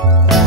धानैमा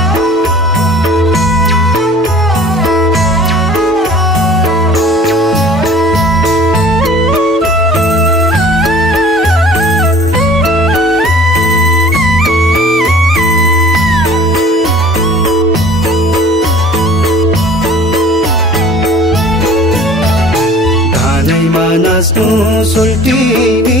नाच्नु सुल्टिनी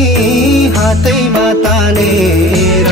हातैमा तानेर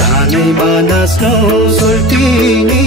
धानैमा नाच्नु सुल्टिनी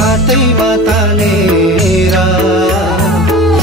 हातैमा तानेर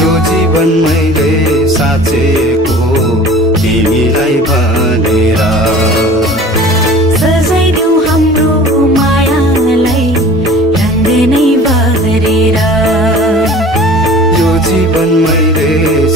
यो जीवन मैले साँचेको तिमीलाई भनेर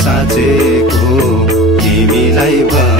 साँचेको तिमीलाई भनेर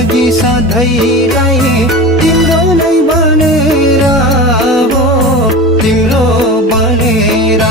जिन्दगी सधैँलाई तिम्रो नै बनेर हो तिम्रो बनेर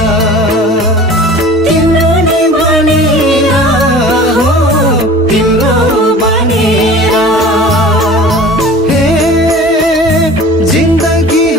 नै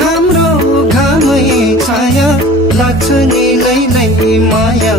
हाम्रो घामै छाया लाग्छ नि माया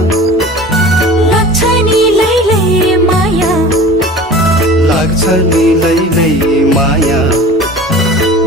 लाग्छ नि लैलै माया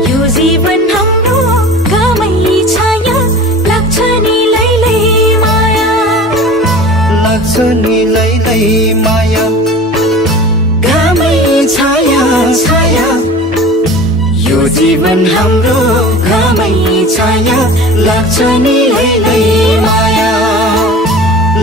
यो जीवन हाम्रो घामै छाया लाग्छ नि लैलै माया लाग्छ नि लैलै माया घामै छाया छाया यो जीवन हाम्रो घामै छाया लाग्छ नि लैलै माया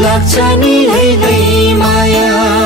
लाग्छ नि लैलै माया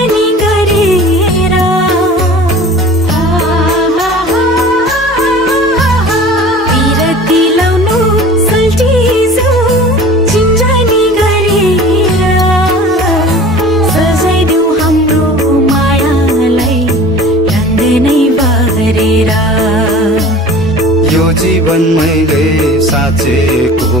जीवन मैले साँचेको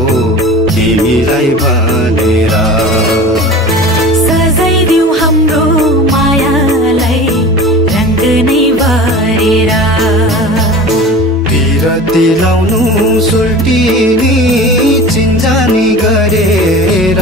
तिमीलाई भनेर। सजाइदिउ हाम्रो मायालाई रङ्ग नै भरेर। बिरती लाउनु सुल्टिनी चिन्जानी गरेर।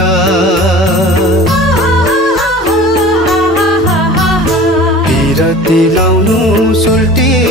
बिरती लाउनु सुल्टिनी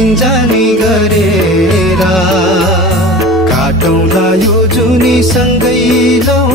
चिन्जानी गरेर। काटौँला यो जुनी सँगै लौ।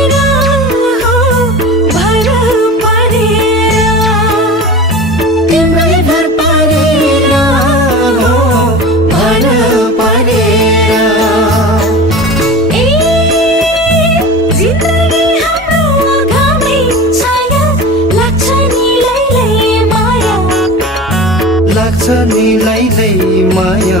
नि माया।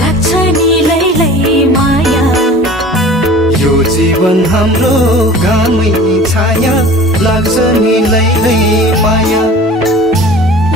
लाग्छ माया। यो जीवन हाम्रो घामै छाया। लाग्छ नि लैलै माया।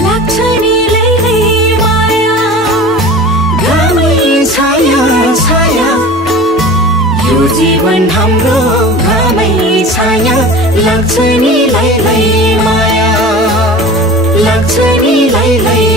लाग्छ नि लैलै माया। घामै छाया छाया। यो जीवन हाम्रो घामै छाया। लाग्छ नि लैलै माया। लाग्छ नि लैलै